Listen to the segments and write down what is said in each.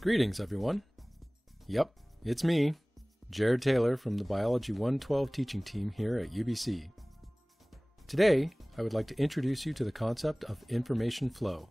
Greetings, everyone. Yep, it's me, Jared Taylor from the Biology 112 teaching team here at UBC. Today, I would like to introduce you to the concept of information flow.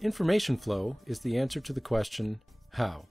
Information flow is the answer to the question, how?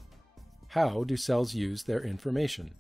How do cells use their information?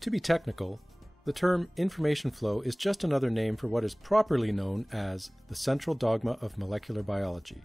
To be technical, the term information flow is just another name for what is properly known as the central dogma of molecular biology.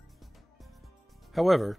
However,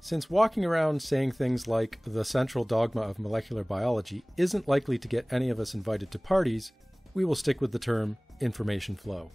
since walking around saying things like the central dogma of molecular biology isn't likely to get any of us invited to parties, we will stick with the term information flow.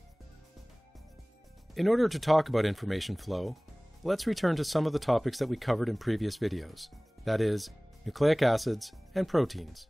In order to talk about information flow, let's return to some of the topics that we covered in previous videos, that is, nucleic acids and proteins.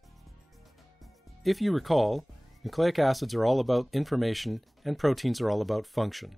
If you recall, nucleic acids are all about information and proteins are all about function.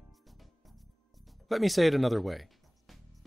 Let me say it another way.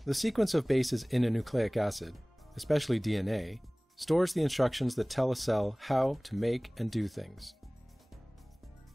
The sequence of bases in a nucleic acid, especially DNA, stores the instructions that tell a cell how to make and do things.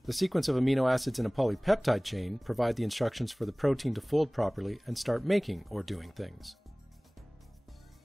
The sequence of amino acids in a polypeptide chain provide the instructions for the protein to fold properly and start making or doing things.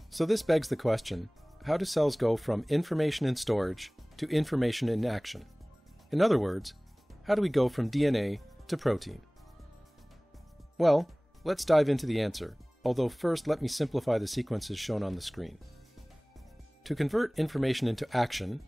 So this begs the question, how do cells go from information in storage to information in action? In other words, how do we go from DNA to protein? Well, let's dive into the answer although first let me simplify the sequences shown on the screen. To convert information into action,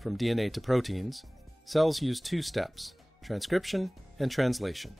from DNA to proteins, cells use two steps, transcription and translation.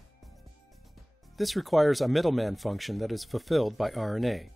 This requires a middleman function that is fulfilled by RNA.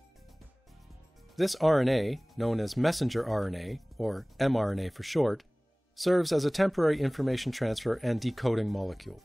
This RNA, known as messenger RNA, or mRNA for short, serves as a temporary information transfer and decoding molecule.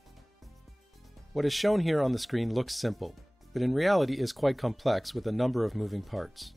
What is shown here on the screen looks simple, but in reality is quite complex with a number of moving parts.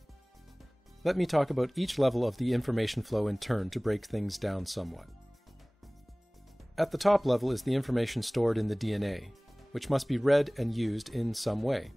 Let me talk about each level of the information flow in turn to break things down somewhat. At the top level is the information stored in the DNA, which must be read and used in some way.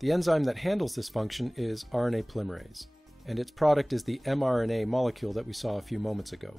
The enzyme that handles this function is RNA polymerase, and its product is the mRNA molecule that we saw a few moments ago.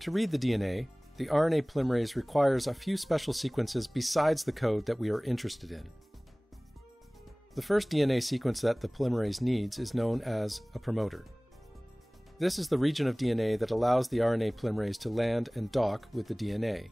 To read the DNA, the RNA polymerase requires a few special sequences besides the code that we are interested in. The first DNA sequence that the polymerase needs is known as a promoter. This is the region of DNA that allows the RNA polymerase to land and dock with the DNA.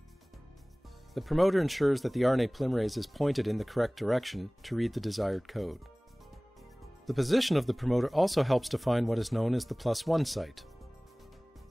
The promoter ensures that the RNA polymerase is pointed in the correct direction to read the desired code. The position of the promoter also helps define what is known as the plus one site,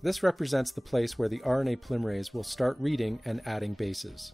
this represents the place where the RNA polymerase will start reading and adding bases.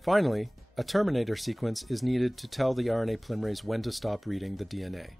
Finally, a terminator sequence is needed to tell the RNA polymerase when to stop reading the DNA.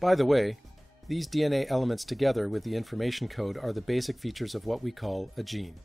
By the way, these DNA elements together with the information code are the basic features of what we call a gene.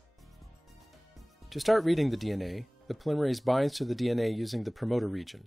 To start reading the DNA, the polymerase binds to the DNA using the promoter region.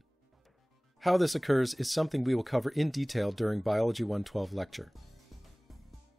How this occurs is something we will cover in detail during Biology 112 lecture.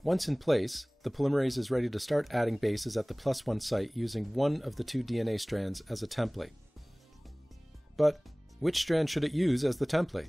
Once in place, the polymerase is ready to start adding bases at the plus one site using one of the two DNA strands as a template. But which strand should it use as the template?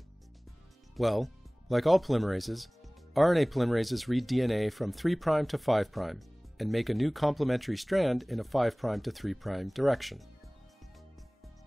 Well, like all polymerases, RNA polymerases read DNA from 3' to 5' and make a new complementary strand in a 5' to 3' direction.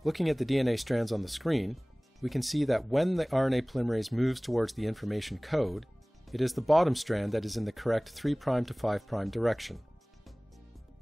Looking at the DNA strands on the screen, we can see that when the RNA polymerase moves towards the information code, it is the bottom strand that is in the correct 3' to 5' direction.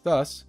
Thus,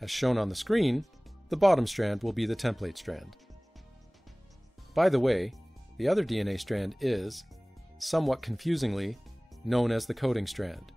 as shown on the screen, the bottom strand will be the template strand. By the way, the other DNA strand is, somewhat confusingly, known as the coding strand.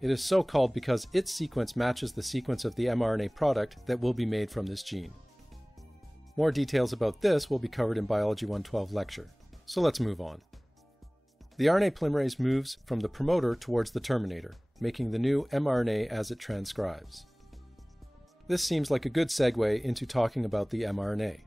It is so called because its sequence matches the sequence of the mRNA product that will be made from this gene. More details about this will be covered in Biology 112 lecture, so let's move on. The RNA polymerase moves from the promoter towards the terminator, making the new mRNA as it transcribes. This seems like a good segue into talking about the mRNA.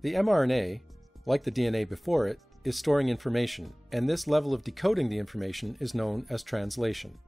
The mRNA, like the DNA before it, is storing information, and this level of decoding the information is known as translation.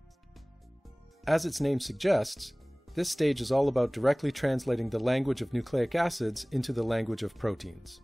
As its name suggests, this stage is all about directly translating the language of nucleic acids into the language of proteins.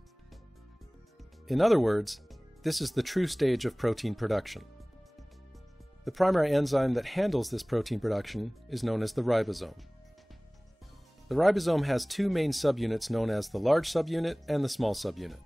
In other words, this is the true stage of protein production. The primary enzyme that handles this protein production is known as the ribosome. The ribosome has two main subunits known as the large subunit and the small subunit.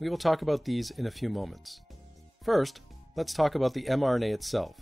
We will talk about these in a few moments. First, let's talk about the mRNA itself.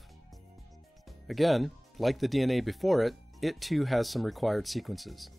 Again, like the DNA before it, it too has some required sequences.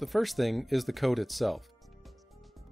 The first thing is the code itself.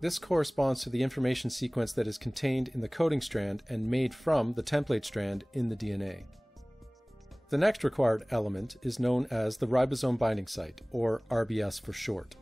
This corresponds to the information sequence that is contained in the coding strand and made from the template strand in the DNA. The next required element is known as the ribosome binding site, or RBS for short.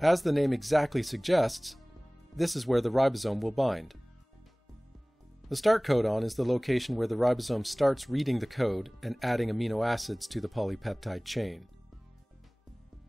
As the name exactly suggests, this is where the ribosome will bind. The start codon is the location where the ribosome starts reading the code and adding amino acids to the polypeptide chain.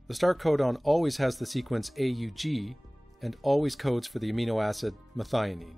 The start codon always has the sequence AUG and always codes for the amino acid methionine.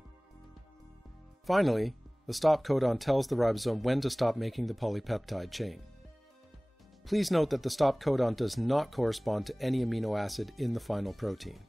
Finally, the stop codon tells the ribosome when to stop making the polypeptide chain. Please note that the stop codon does not correspond to any amino acid in the final protein.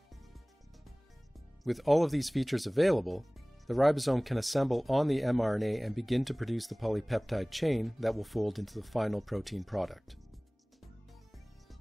With all of these features available, the ribosome can assemble on the mRNA and begin to produce the polypeptide chain that will fold into the final protein product.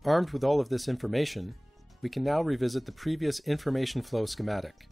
Armed with all of this information, we can now revisit the previous information flow schematic.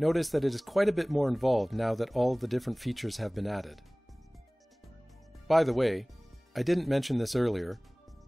Notice that it is quite a bit more involved now that all the different features have been added. By the way, I didn't mention this earlier,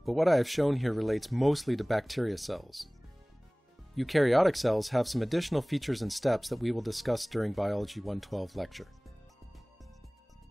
but what I have shown here relates mostly to bacteria cells. Eukaryotic cells have some additional features and steps that we will discuss during Biology 112 lecture.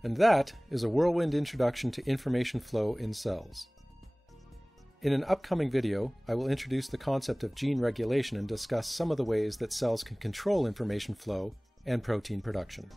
And that is a whirlwind introduction to information flow in cells. In an upcoming video, I will introduce the concept of gene regulation and discuss some of the ways that cells can control information flow and protein production.